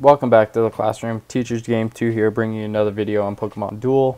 Welcome back to the classroom. Teacher's Game 2 here, bringing you another video on Pokemon Duel.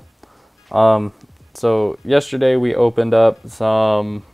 Um, so yesterday we opened up some,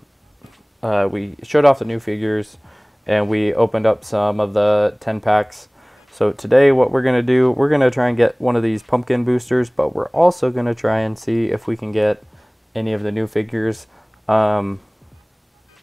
uh, we showed off the new figures, and we opened up some of the 10 packs. So today what we're going to do, we're going to try and get one of these pumpkin boosters, but we're also going to try and see if we can get any of the new figures. Um,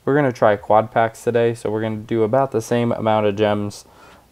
we're going to try quad packs today, so we're going to do about the same amount of gems.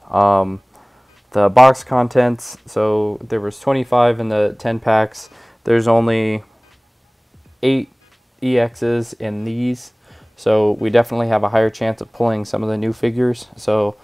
Um, the box contents, so there was 25 in the 10 packs. There's only 8 EXs in these, so we definitely have a higher chance of pulling some of the new figures. So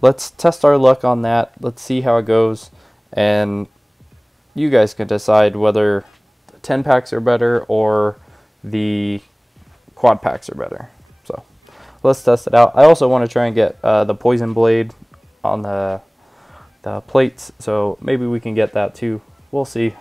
let's test our luck on that. Let's see how it goes, and you guys can decide whether the 10 packs are better or the quad packs are better. So let's test it out. I also want to try and get uh, the poison blade on the the plates, so maybe we can get that too. We'll see.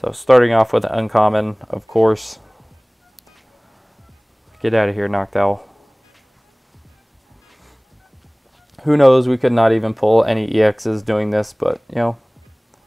So starting off with uncommon, of course. Get out of here, Noctowl. Who knows, we could not even pull any EXs doing this, but, you know,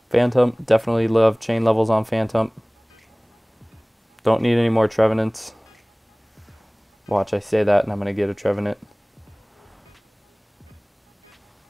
Phantump, definitely love chain levels on Phantump. Don't need any more Trevenants. Watch, I say that and I'm going to get a Trevenant.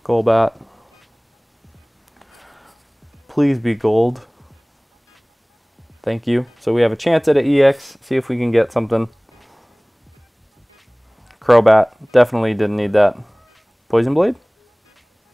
Golbat. Please be gold. Thank you. So we have a chance at an EX. See if we can get something. Crobat. Definitely didn't need that. Poison Blade?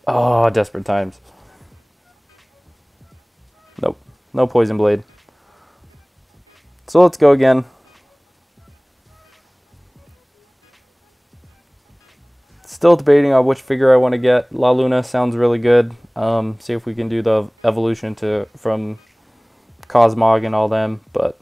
Oh, desperate times. Nope. No Poison Blade. So let's go again. Still debating on which figure I want to get. La Luna sounds really good. Um, see if we can do the evolution to from Cosmog and all them. But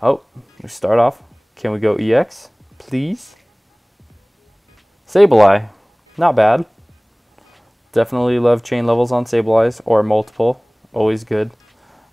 oh, we start off. Can we go EX, please? Sableye, not bad. Definitely love chain levels on Sableyes or multiple. Always good.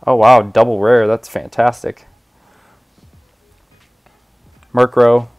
Oh wow, double rare. That's fantastic. Murkrow,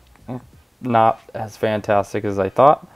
not as fantastic as I thought.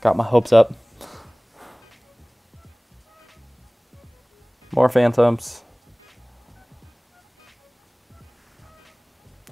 Got my hopes up. More Phantumps.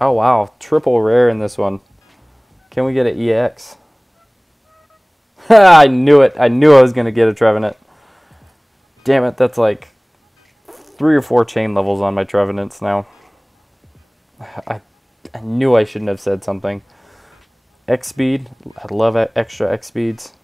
Oh wow, triple rare in this one. Can we get an EX? I knew it. I knew I was going to get a Trevenant. Damn it, that's like three or four chain levels on my Trevenants now. I I knew I shouldn't have said something. X speed. I love extra X speeds.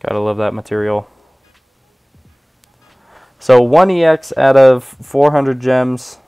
Gotta love that material. So 1 EX out of 400 gems.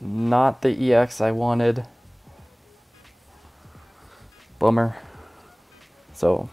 Not the EX I wanted. Bummer. So,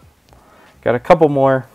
got a couple more.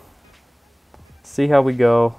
See how we go.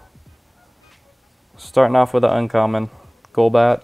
Starting off with an uncommon. Golbat.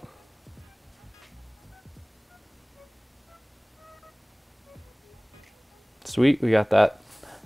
Sweet, we got that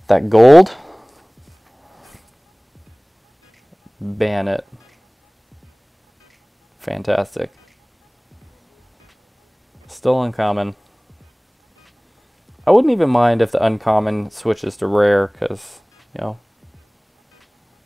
that gold. Ban it. Fantastic. Still uncommon. I wouldn't even mind if the uncommon switches to rare, because, you know,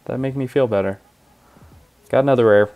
that'd make me feel better. Got another rare.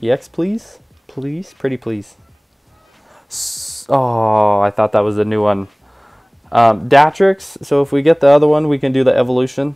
EX, please? Please? Pretty please. Oh, I thought that was a new one. Um, Dartrix, so if we get the other one, we can do the evolution.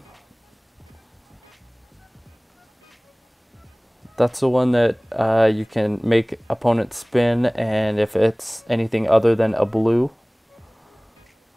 That's the one that uh, you can make opponents spin, and if it's anything other than a blue.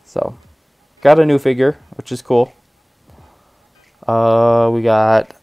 So, got a new figure, which is cool. Uh, we got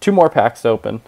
two more packs to open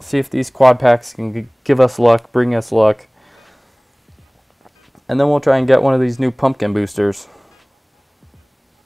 see if these quad packs can give us luck, bring us luck. And then we'll try and get one of these new pumpkin boosters.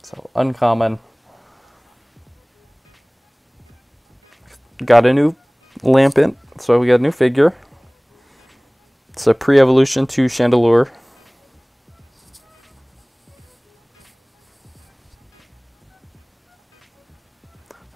So, uncommon. Got a new Lampent, so we got a new figure. It's a pre-evolution to Chandelure.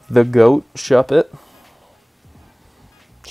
The Goat Shuppet.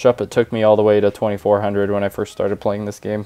Shuppet took me all the way to 2400 when I first started playing this game.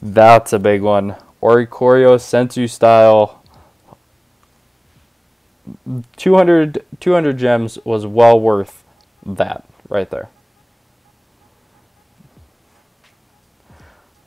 That's a big one. Oricorio Sensu style. 200, 200 gems was well worth that right there.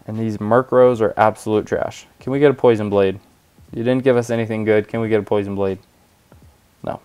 And these Murkrows are absolute trash. Can we get a Poison Blade? You didn't give us anything good. Can we get a Poison Blade? No.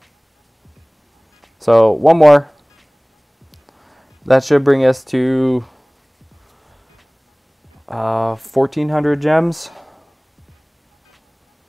So, one more. That should bring us to uh, 1,400 gems.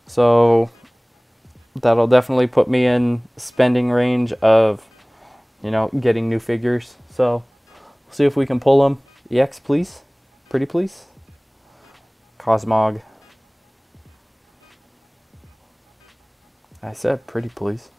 So, that'll definitely put me in spending range of, you know, getting new figures. So, we'll see if we can pull them. EX, please. Pretty please. Cosmog. I said pretty please.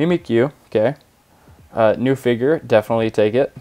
Mimikyu, okay. Uh, new figure, definitely take it.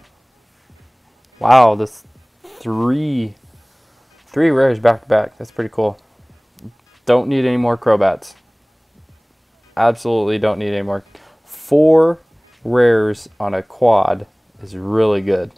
Wow, this three, three rares back to back. That's pretty cool. Don't need any more Crobats. Absolutely don't need any more. Four rares on a quad is really good.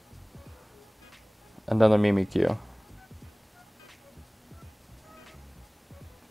Another Mimikyu.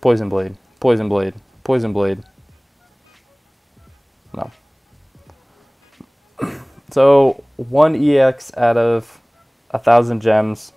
Poison Blade. Poison Blade. Poison Blade. So, one EX out of a thousand gems.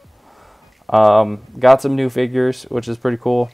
Um, got some new figures, which is pretty cool.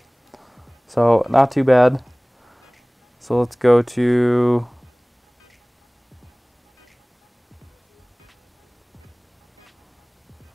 So, not too bad. So, let's go to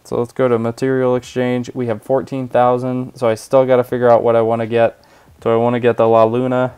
So let's go to material exchange. We have 14,000. So I still got to figure out what I want to get. Do I want to get the La Luna?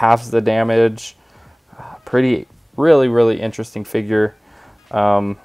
Halves the damage. Pretty, really, really interesting figure. Um,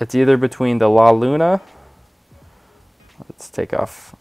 it's either between the La Luna. Let's take off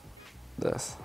this.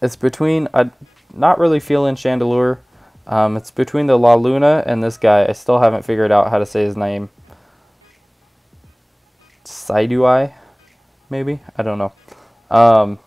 It's between, I'm not really feeling Chandelure. Um, it's between the La Luna and this guy. I still haven't figured out how to say his name. Sidui, maybe? I don't know. Um,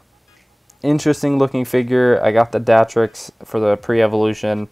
interesting looking figure. I got the Dartrix for the pre-evolution.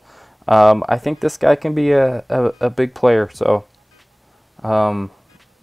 Um, I think this guy can be a, a, a big player, so um,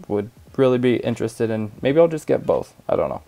would really be interested in. Maybe I'll just get both. I don't know.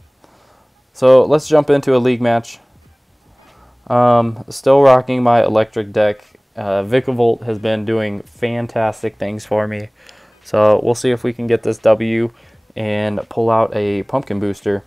So let's jump into a league match. Um, still rocking my electric deck. Uh, has been doing fantastic things for me. So we'll see if we can get this W and pull out a pumpkin booster.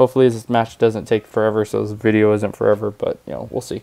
Hopefully this match doesn't take forever, so this video isn't forever, but you know, we'll see.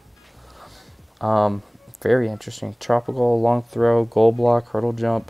Um, very interesting. Tropical, long throw, goal block, hurdle jump.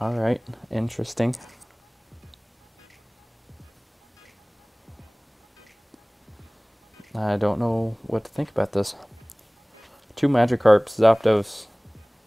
Alright, interesting. I don't know what to think about this. Two Magikarps, Zapdos,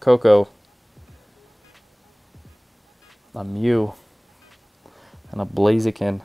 Koko, a Mew, and a Blaziken.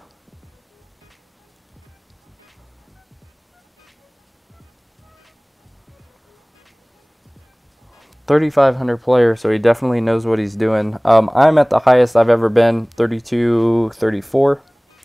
Thirty-five hundred player, so he definitely knows what he's doing. Um, I'm at the highest I've ever been, 32, 34.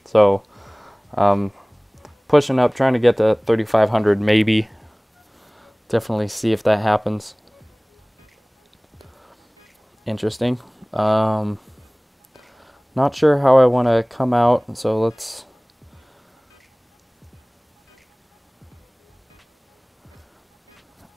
So, um, pushing up, trying to get to 3,500 maybe. Definitely see if that happens. Interesting. Um, not sure how I want to come out, so let's...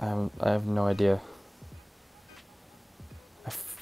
I I have no idea.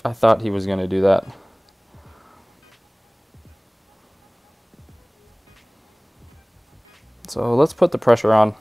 I, thought he was going to do that. So let's put the pressure on.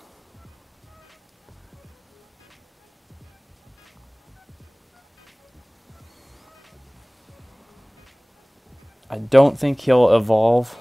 I don't think he'll evolve.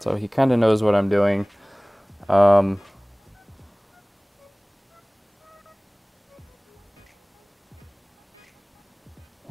So he kind of knows what I'm doing. Um,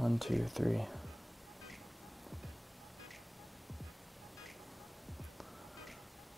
one, two, three.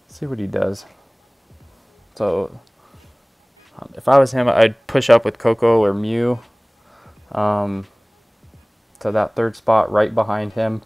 see what he does. So um, if I was him, I'd push up with Koko or Mew um, to that third spot right behind him.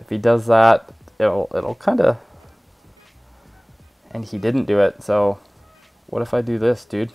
If he does that, it'll it'll kind of, and he didn't do it. So What if I do this, dude?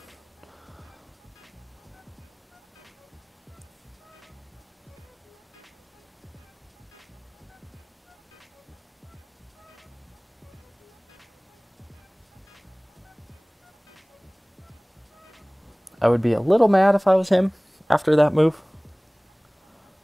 I would be a little mad if I was him after that move.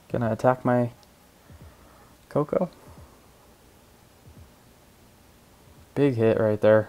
Gonna attack my Koko. Big hit right there.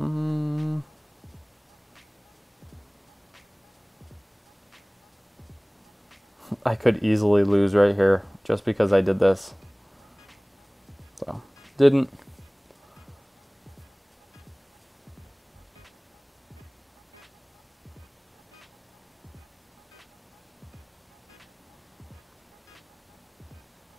Mm. I could easily lose right here just because I did this. So, didn't.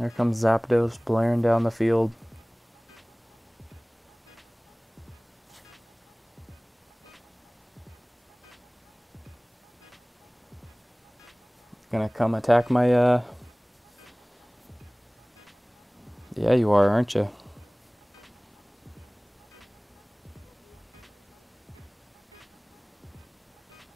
There comes Zapdos blaring down the field. Gonna come attack my, uh... Yeah, you are, aren't you?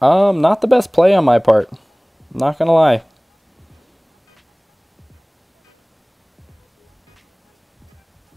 Um, not the best play on my part. Not gonna lie.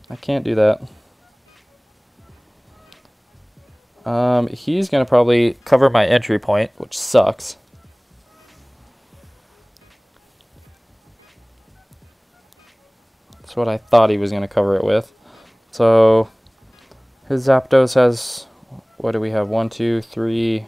I can't do that. Um, he's going to probably cover my entry point, which sucks. That's what I thought he was going to cover it with. So, his Zapdos has, what do we have? One, two, three.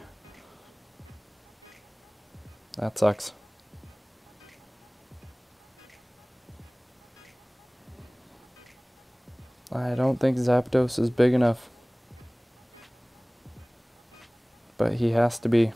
That sucks. I don't think Zapdos is big enough. But he has to be.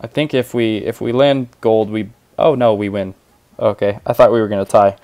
I think if we if we land gold, we oh no, we win. Okay, I thought we were gonna tie.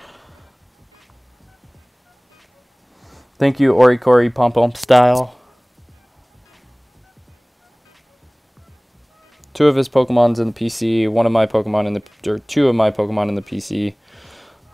Thank you, Oricorio Pom-Pom Style. Two of his Pokemon's in the PC, one of my Pokemon in the, or two of my Pokemon in the PC.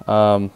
Um,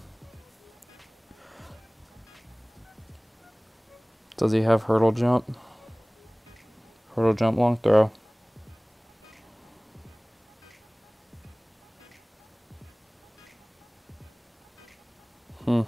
Does he have hurdle jump? Hurdle jump, long throw. Hmm.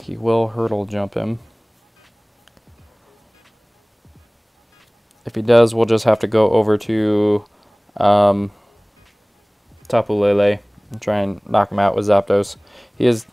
He will hurdle jump him. If he does, we'll just have to go over to um, Tapu Lele and try and knock him out with Zapdos. He is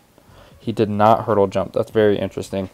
he did not hurdle jump. That's very interesting.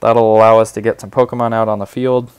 That'll allow us to get some Pokemon out on the field.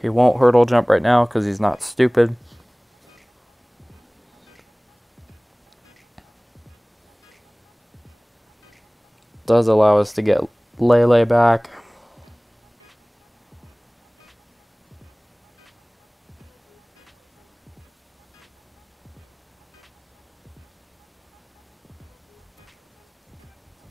He won't hurdle jump right now because he's not stupid. Does allow us to get Lele back.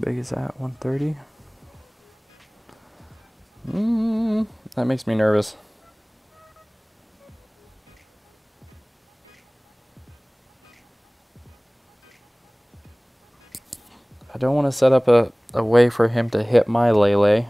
Big is that? 130? Mm, that makes me nervous. I don't want to set up a, a way for him to hit my Lele.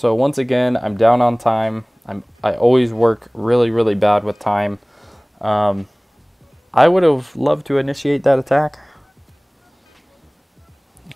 So once again, I'm down on time. I'm, I always work really, really bad with time. Um, I would have loved to initiate that attack.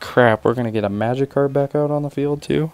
Crap, we're going to get a Magikarp back out on the field too.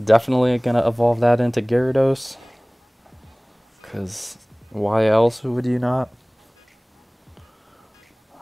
Definitely going to evolve that into Gyarados. Because Why else would you not?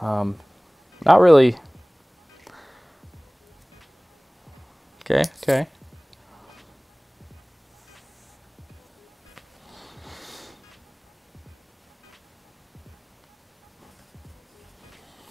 Um, not really. Okay, okay.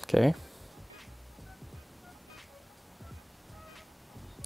Okay.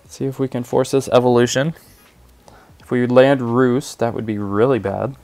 See if we can force this evolution. If we land Roost, that would be really bad.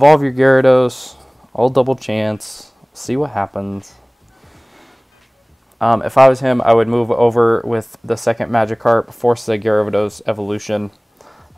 Evolve your Gyarados. All double chance. See what happens. Um, if I was him, I would move over with the second Magikarp, force the Gyarados evolution.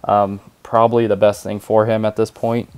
Um, probably the best thing for him at this point,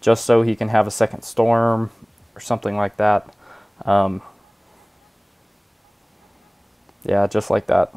just so he can have a second Storm or something like that. Um, yeah, just like that.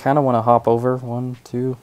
Kind of want to hop over. One, two.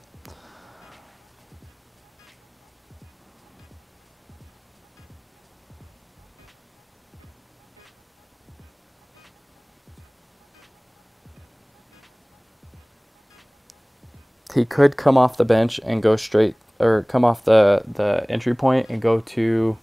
He could come off the bench and go straight or come off the the entry point and go to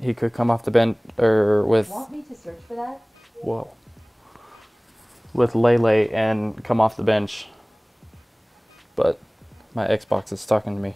he could come off the bench or with Want me to search for that? whoa with Lele and come off the bench. But my Xbox is talking to me.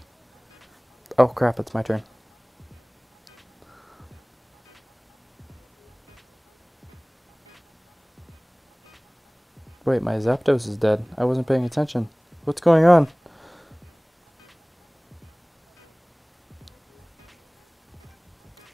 Oh crap it's my turn. Wait my Zapdos is dead. I wasn't paying attention. What's going on?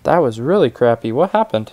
That was really crappy. What happened?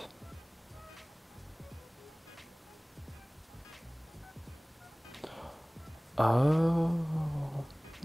Oh.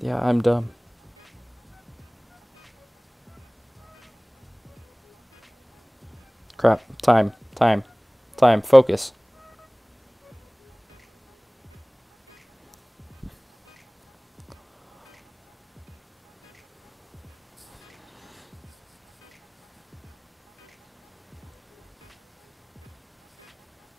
Yeah, I'm dumb. Crap. Time. Time. Time. Focus.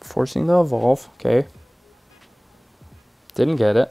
Forcing the evolve. Okay. Didn't get it.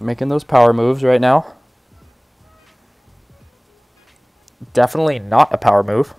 Making those power moves right now. Definitely not a power move.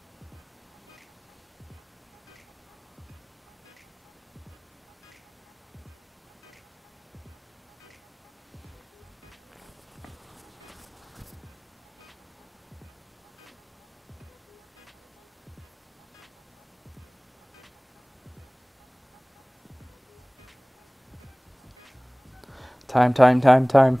Time, time, time, time.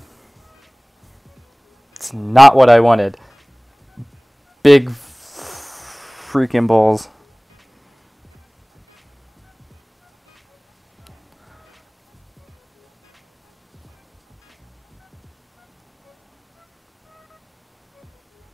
It's not what I wanted. Big freaking balls.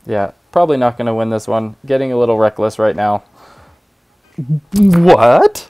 Yeah, probably not going to win this one. Getting a little reckless right now. What?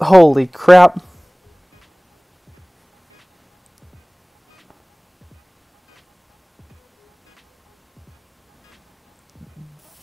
Holy crap.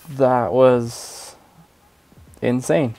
That was insane.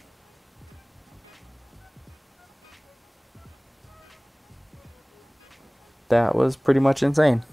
That was pretty much insane.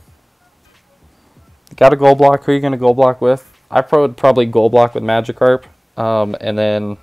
Got a gold block. Who are you going to gold block with? I would probably gold block with Magikarp. Um, and then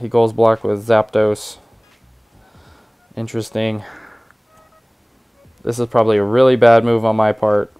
he goes block with Zapdos. Interesting. This is probably a really bad move on my part.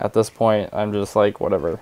At this point, I'm just like, whatever.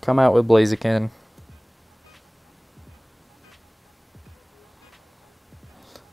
Come out with Blaziken.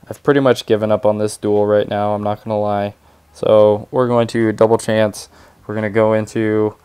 I've pretty much given up on this duel right now, I'm not going to lie. So we're going to double chance. We're going to go into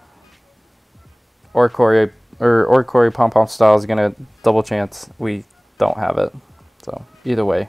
or Corey or or Corey Pom Pom Style is gonna double chance we don't have it. So either way,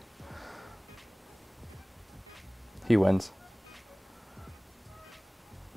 he wins.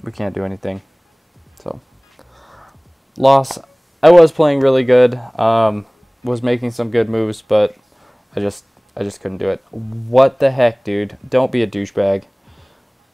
We can't do anything. So loss. I was playing really good. Um, was making some good moves, but I just I just couldn't do it. What the heck, dude? Don't be a douchebag.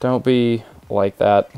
Don't be like that.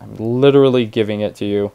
I'm literally giving it to you.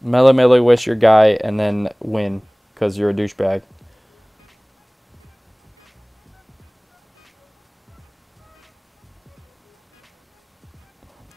Mele Mele wish your guy and then win because you're a douchebag.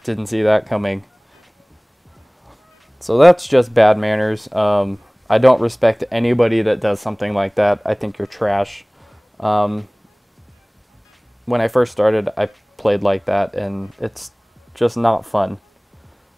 Didn't see that coming. So that's just bad manners. Um, I don't respect anybody that does something like that. I think you're trash. Um, when I first started, I played like that, and it's just not fun.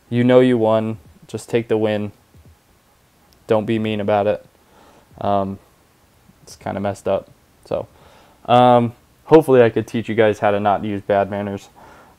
You know you won. Just take the win. Don't be mean about it. Um, it's kind of messed up. So, um, hopefully, I could teach you guys how to not use bad manners.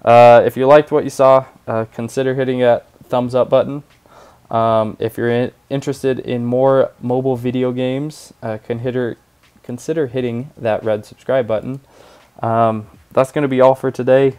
Uh, if you liked what you saw, uh, consider hitting that thumbs up button. Um, if you're in, interested in more mobile video games, uh, consider consider hitting that red subscribe button. Um, that's going to be all for today.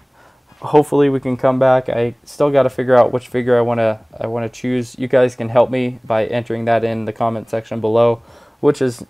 Hopefully we can come back. I still got to figure out which figure I want to I want to choose. You guys can help me by entering that in the comment section below. Which is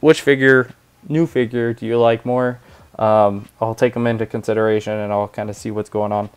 which figure, new figure, do you like more? Um, I'll take them into consideration and I'll kind of see what's going on.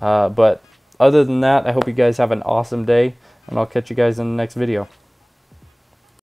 Uh, but other than that, I hope you guys have an awesome day and I'll catch you guys in the next video.